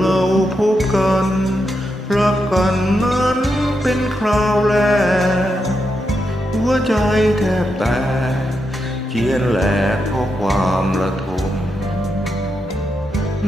เราพบกัน รักกันนั้นเป็นคราวแรกหัวใจแทบแตกเจียนแหลกเพราะความระทม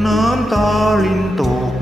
น้ำตารินตก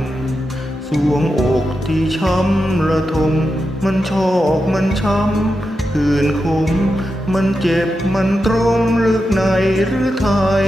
สวงอกที่ช้ำระทม มันชอกมันช้ำคืนคม มันเจ็บมันตรมลึกในหรือไทย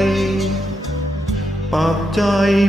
ปักใจ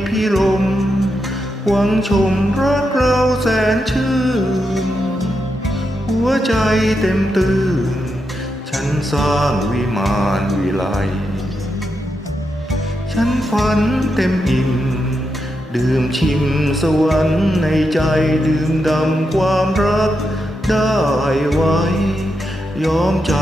พี่ลม หวังชมรักเราแสนชื่น หัวใจเต็มตื่น ฉันสร้างวิมานวิไล ฉันฝันเต็มอิ่ม ดื่มชิมสวรรค์ในใจดื่มดำความรักได้ไว้ ยอมใจ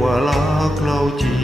ว่ารักเราจริง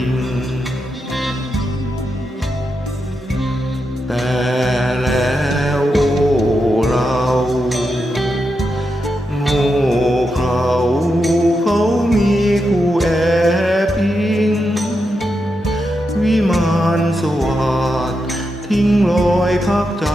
ทิ้งรอยพักใจ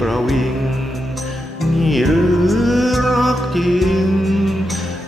ประวิง นี่หรือรักจริง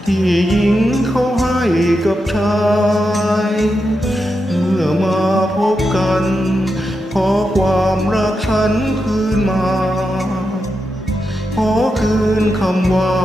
ที่หญิงเขาให้กับชาย เมื่อมาพบกัน ขอความรักฉันคืนมา ขอคืนคำว่า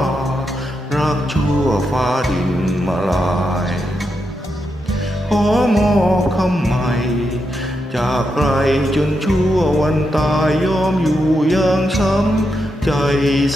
รักชั่วฟ้าดินมาลาย ขอมอบคำใหม่ จากไกลจนชั่ววันตายยอมอยู่อย่างช้ำใจ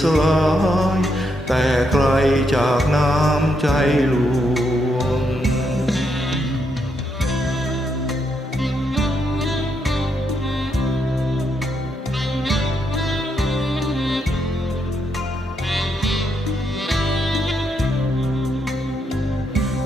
สลาย แต่ไกลจากน้ำใจหลวง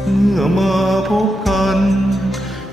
เมื่อมาพบกัน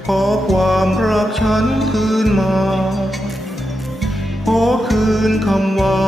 ขอความรัก ฉันคืนมาขอคืนคำว่า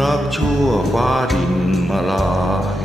รักชั่วฟ้าดินมาลาย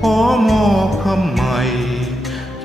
ขอมอบคำใหม่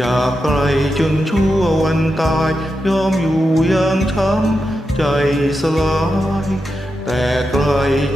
จากไกลจนชั่ววันตาย ยอมอยู่อย่างช้ำใจสลาย แต่ไกล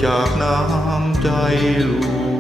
จากน้ำใจลวง